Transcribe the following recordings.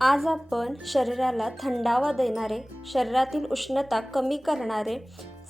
आज आपण शरीराला थंडावा देणारे शरीरातील उष्णता कमी करणारे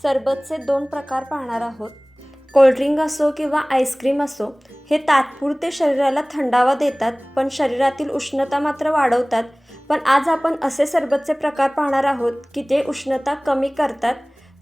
सरबतचे दोन प्रकार पाहणार आहोत. कोल्ड्रिंक असो किंवा आईस्क्रीम असो हे तात्पुरते शरीराला थंडावा देतात पण शरीरातील उष्णता मात्र वाढवतात. पण आज आपण असे सरबतचे प्रकार पाहणार आहोत की ते उष्णता कमी करतात.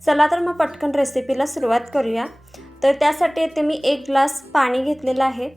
चला तर मग पटकन रेसिपीला सुरुवात करूया. तर त्यासाठी येथे मी एक ग्लास पाणी घेतलेलं आहे.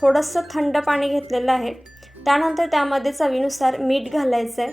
थोडंसं थंड पाणी घेतलेलं आहे. त्यानंतर त्यामध्ये चवीनुसार मीठ घालायचं आहे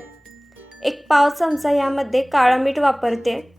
एक पाव चमचा यामध्ये काळं मीठ वापरते.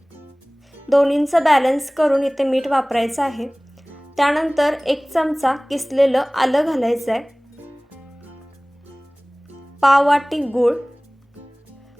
दोन्हींचं बॅलन्स करून इथे मीठ वापरायचं आहे. त्यानंतर एक चमचा किसलेलं आलं घालायचं आहे पाव वाटी गूळ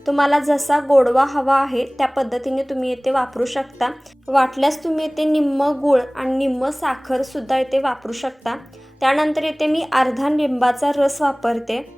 तुम्हाला जसा गोडवा हवा आहे त्या पद्धतीने तुम्ही येथे वापरू शकता. वाटल्यास तुम्ही येथे निम्म गूळ आणि निम्म साखरसुद्धा येथे वापरू शकता. त्यानंतर येथे मी अर्धा लिंबाचा रस वापरते.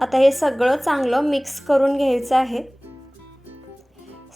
आता हे सगळं चांगलं मिक्स करून घ्यायचं आहे.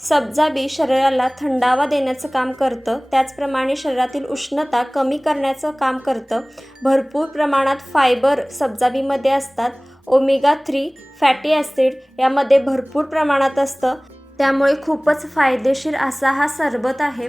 सब्जा बी शरीराला थंडावा देण्याचं काम करतं. त्याचप्रमाणे शरीरातील उष्णता कमी करण्याचं काम करतं. भरपूर प्रमाणात फायबर सब्जाबीमध्ये असतात. ओमेगा थ्री फॅटी ॲसिड यामध्ये भरपूर प्रमाणात असतं. त्यामुळे खूपच फायदेशीर असा हा सरबत आहे.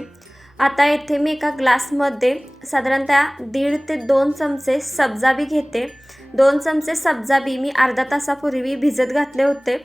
आता येथे मी एका ग्लासमध्ये साधारणतः दीड ते दोन चमचे सब्जा बी घेते. दोन चमचे सब्जा बी मी अर्धा तासापूर्वी भिजत घातले होते.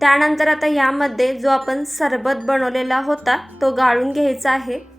त्यानंतर आता यामध्ये जो आपण सरबत बनवलेला होता तो गाळून घ्यायचा आहे.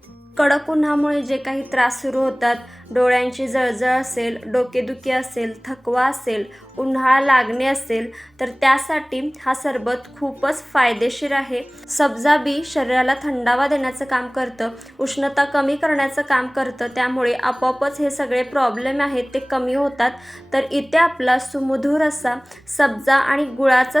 कडक उन्हामुळे जे काही त्रास सुरू होतात डोळ्यांची जळजळ असेल डोकेदुखी असेल थकवा असेल उन्हाळा लागणे असेल तर त्यासाठी हा सरबत खूपच फायदेशीर आहे. सब्जा बी शरीराला थंडावा देण्याचं काम करतं उष्णता कमी करण्याचं काम करतं त्यामुळे आपोआपच हे सगळे प्रॉब्लेम आहेत ते कमी होतात. तर इथे आपला सुमधुर असा सब्जा आणि गुळाचा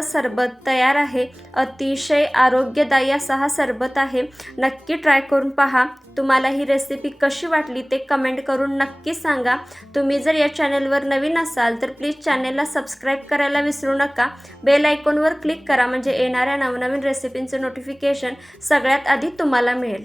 सरबत तयार आहे. अतिशय आरोग्यदायी असा हा सरबत आहे. नक्की ट्राय करून पहा. तुम्हाला ही रेसिपी कशी वाटली ते कमेंट करून नक्की सांगा. तुम्ही जर या चॅनलवर नवीन असाल तर प्लीज चॅनलला सबस्क्राईब करायला विसरू नका. बेल आयकॉनवर क्लिक करा म्हणजे येणाऱ्या नवनवीन रेसिपींचं नोटिफिकेशन सगळ्यात आधी तुम्हाला मिळेल.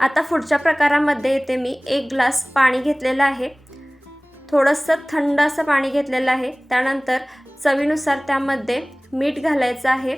आता पुढच्या प्रकारामध्ये येते मी. एक ग्लास पाणी घेतलेलं आहे. थोडंसं थंड असं पाणी घेतलेलं आहे. त्यानंतर चवीनुसार त्यामध्ये मीठ घालायचं आहे.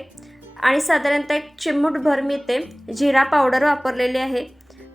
आणि साधारणतः एक चिमूटभर मी ते जिरा पावडर वापरलेली आहे.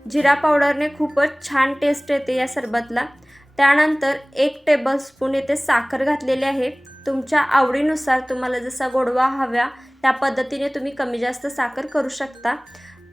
जिरा पावडरने खूपच छान टेस्ट येते या सरबतला. त्यानंतर एक टेबलस्पून येथे साखर घातलेली आहे. तुमच्या आवडीनुसार तुम्हाला जसा गोडवा हव्या त्या पद्धतीने तुम्ही कमी जास्त साखर करू शकता.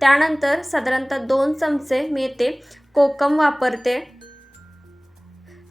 त्यानंतर साधारणतः दोन चमचे मी येथे कोकम वापरते.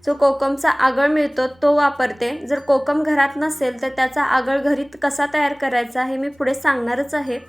जो कोकमचा आगळ मिळतो तो वापरते. जर कोकम घरात नसेल तर त्याचा आगळ घरी कसा तयार करायचा हे मी पुढे सांगणारच आहे.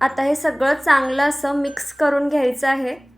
आता हे सगळं चांगलं असं मिक्स करून घ्यायचं आहे.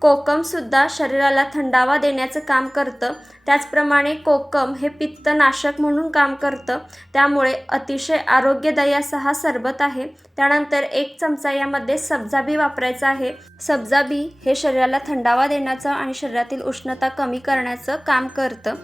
कोकमसुद्धा शरीराला थंडावा देण्याचं काम करतं. त्याचप्रमाणे कोकम हे पित्तनाशक म्हणून काम करतं. त्यामुळे अतिशय आरोग्यदायी असा हा सरबत आहे. त्यानंतर एक चमचा यामध्ये सब्जाबी वापरायचा आहे. सब्जाबी हे शरीराला थंडावा देण्याचं आणि शरीरातील उष्णता कमी करण्याचं काम करतं.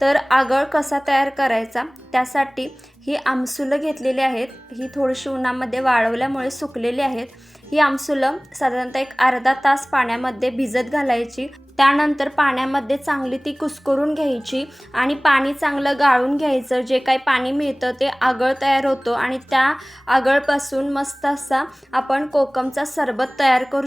तर आगळ कसा तयार करायचा? त्यासाठी ही आमसुलं घेतलेली आहेत. ही थोडीशी उन्हामध्ये वाळवल्यामुळे सुकलेली आहेत. ही आमसुलं साधारणतः एक अर्धा तास पाण्यामध्ये भिजत घालायची. त्यानंतर पाण्यामध्ये चांगली ती कुस्करून घ्यायची आणि पाणी चांगलं गाळून घ्यायचं. जे काही पाणी मिळतं ते आगळ तयार होतो आणि त्या आगळपासून मस्त असा आपण कोकमचा सरबत तयार करू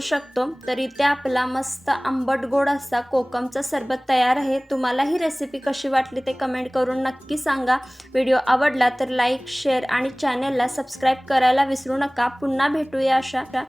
शकतो. तर इथे आपला मस्त आंबट गोड असा कोकमचा सरबत तयार आहे. तुम्हाला ही रेसिपी कशी वाटली ते कमेंट करून नक्की सांगा. व्हिडिओ आवडला तर लाईक शेअर आणि चॅनेलला सबस्क्राईब करायला विसरू नका. पुन्हा भेटूया अशा